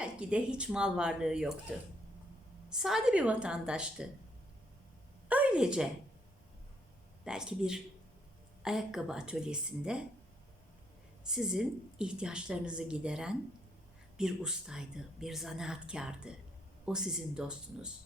Belki de hiç mal varlığı yoktu. Sade bir vatandaştı. Öylece belki bir ayakkabı atölyesinde sizin ihtiyaçlarınızı gideren bir ustaydı, bir zanaatkardı. O sizin dostunuz.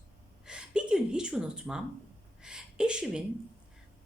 Bir gün hiç unutmam. Eşimin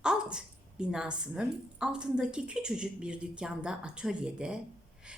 alt binasının altındaki küçücük bir dükkanda, atölyede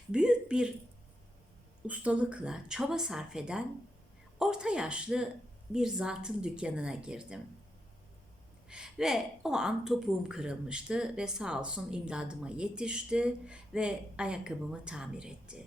büyük bir ustalıkla çaba sarf eden orta yaşlı bir zatın dükkanına girdim. Ve o an topuğum kırılmıştı ve sağ olsun imdadıma yetişti ve ayakkabımı tamir etti.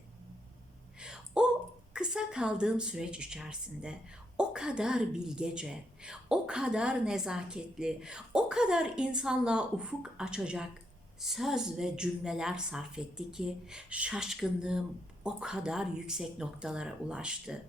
O kısa kaldığım süreç içerisinde o kadar bilgece, o kadar nezaketli, o kadar insanlığa ufuk açacak söz ve cümleler sarf etti ki şaşkınlığım o kadar yüksek noktalara ulaştı.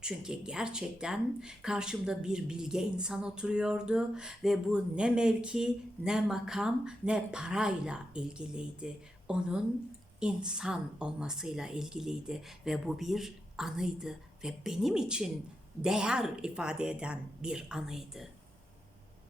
Çünkü gerçekten karşımda bir bilge insan oturuyordu ve bu ne mevki, ne makam, ne parayla ilgiliydi. Onun insan olmasıyla ilgiliydi ve bu bir anıydı ve benim için değer ifade eden bir anıydı.